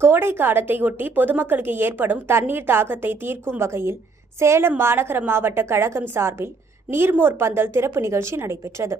கோடை காலத்தையொட்டி பொதுமக்களுக்கு ஏற்படும் தண்ணீர் தாகத்தை தீர்க்கும் வகையில் சேலம் மாநகர மாவட்ட கழகம் சார்பில் நீர்மோர் பந்தல் திறப்பு நிகழ்ச்சி நடைபெற்றது.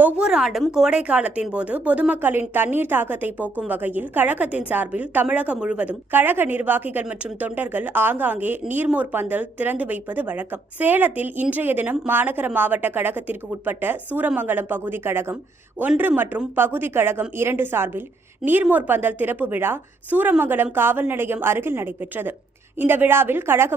ஒவ்வொரு ஆண்டும் கோடை காலத்தின் போது பொதுமக்களின் தண்ணீர் தாக்கத்தை போக்கும் வகையில் கழகத்தின் சார்பில் தமிழகம் முழுவதும் கழக நிர்வாகிகள் மற்றும் தொண்டர்கள் ஆங்காங்கே நீர்மோர் பந்தல் திறந்து வைப்பது வழக்கம். சேலத்தில் இன்றைய தினம் மாநகர மாவட்ட கழகத்திற்கு உட்பட்ட சூரமங்கலம் பகுதி கழகம் ஒன்று மற்றும் பகுதி கழகம் இரண்டு சார்பில் நீர்மோர் பந்தல் திறப்பு விழா சூரமங்கலம் காவல் நிலையம் அருகில் நடைபெற்றது. இந்த விழாவில் கழக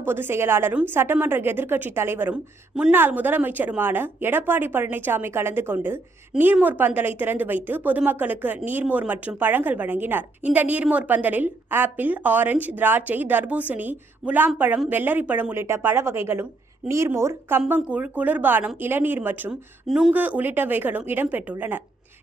பொதுச் செயலாளரும் சட்டமன்ற எதிர்க்கட்சித் தலைவரும் முன்னாள் முதலமைச்சருமான எடப்பாடி பழனிசாமி கலந்து கொண்டு நீர்மோர் பந்தலை திறந்து வைத்து பொதுமக்களுக்கு நீர்மோர் மற்றும் பழங்கள் வழங்கினார். இந்த நீர்மோர் பந்தலில் ஆப்பிள் ஆரஞ்சு திராட்சை தர்பூசணி முலாம்பழம் வெள்ளரிப்பழம் உள்ளிட்ட பழ வகைகளும் நீர்மோர் கம்பங்கூழ் குளிர்பானம் இளநீர் மற்றும் நுங்கு உள்ளிட்டவைகளும் இடம்பெற்றுள்ளன.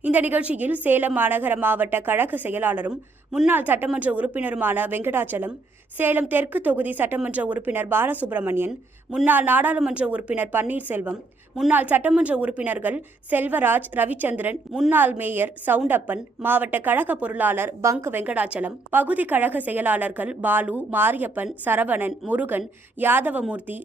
இந்த நிகழ்ச்சியில் சேலம் மாநகர மாவட்ட கழக செயலாளரும் முன்னாள் சட்டமன்ற உறுப்பினருமான வெங்கடாச்சலம் சேலம் தெற்கு தொகுதி சட்டமன்ற உறுப்பினர் பாலசுப்ரமணியன் முன்னாள் நாடாளுமன்ற உறுப்பினர் பன்னீர்செல்வம் முன்னாள் சட்டமன்ற உறுப்பினர்கள் செல்வராஜ் ரவிச்சந்திரன் முன்னாள் மேயர் சவுண்டப்பன் மாவட்ட கழக பொருளாளர் பங்க் வெங்கடாச்சலம் பகுதி கழக செயலாளர்கள் பாலு மாரியப்பன் சரவணன் முருகன் யாதவமூர்த்தி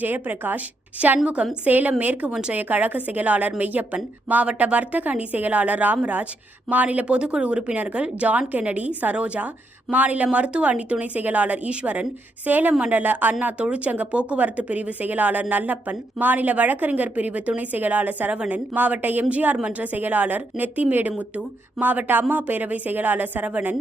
ஜெயபிரகாஷ் சண்முகம் சேலம் மேற்கு ஒன்றிய கழக செயலாளர் மெய்யப்பன் மாவட்ட வர்த்தக அணி செயலாளர் ராமராஜ் மாநில பொதுக்குழு உறுப்பினர்கள் ஜான் கென்னடி சரோஜா மாநில மருத்துவ அணி துணை செயலாளர் ஈஸ்வரன் சேலம் மண்டல அண்ணா தொழிற்சங்க போக்குவரத்து பிரிவு செயலாளர் நல்லப்பன் மாநில வழக்கறிஞர் பிரிவு துணை செயலாளர் சரவணன் மாவட்ட எம்ஜிஆர் மன்ற செயலாளர் நெத்திமேடு முத்து மாவட்ட அம்மா பேரவை செயலாளர் சரவணன்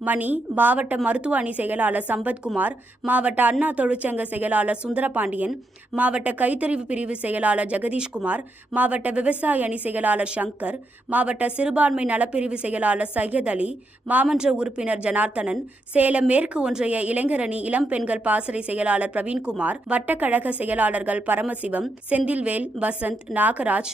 மணி மாவட்ட மருத்துவ அணி செயலாளர் சம்பத்குமார் மாவட்ட அண்ணா தொழிற்சங்க செயலாளர் சுந்தரபாண்டியன் மாவட்ட கைத்தறிவு பிரிவு செயலாளர் ஜெகதீஷ்குமார் மாவட்ட விவசாய அணி செயலாளர் சங்கர் மாவட்ட சிறுபான்மை நலப்பிரிவு செயலாளர் சையத் அலி மாமன்ற உறுப்பினர் ஜனார்த்தனன் சேலம் மேற்கு ஒன்றிய இளைஞரணி இளம் பெண்கள் பாசறை செயலாளர் பிரவீன்குமார் வட்டக்கழக செயலாளர்கள் பரமசிவம் செந்தில்வேல் வசந்த் நாகராஜ்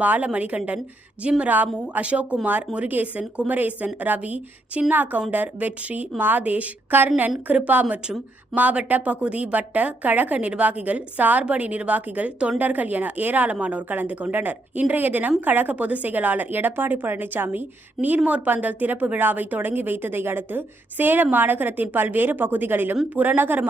பாலமணிகண்டன் ஜிம் ராமு அசோக்குமார் முருகேசன் குமரேசன் ரவி சின்னா கவுண்டர் வெற்றி மாதேஷ் கர்ணன் கிருபா மற்றும் மாவட்ட பகுதி வட்ட கழக நிர்வாகிகள் சார்பணி நிர்வாகிகள் தொண்டர் தொண்டர்கள் என ஏராளமானோர் கலந்து கொண்டனர். இன்றைய தினம் கழக பொதுச் செயலாளர் எடப்பாடி பழனிசாமி நீர்மோர் பந்தல் திறப்பு விழாவை தொடங்கி வைத்ததை அடுத்து சேலம் மாநகரத்தின் பல்வேறு பகுதிகளிலும் புறநகர்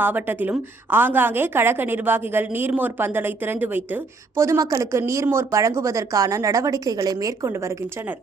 மாவட்டத்திலும் ஆங்காங்கே கழக நிர்வாகிகள் நீர்மோர் பந்தலை திறந்து வைத்து பொதுமக்களுக்கு நீர்மோர் வழங்குவதற்கான நடவடிக்கைகளை மேற்கொண்டு வருகின்றனர்.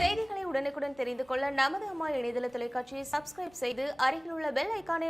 செய்திகளை உடனுக்குடன் தெரிந்து கொள்ள நமது அம்மா இணையதள தொலைக்காட்சியை சப்ஸ்கிரைப் செய்து அருகில் உள்ள பெல் ஐக்கானை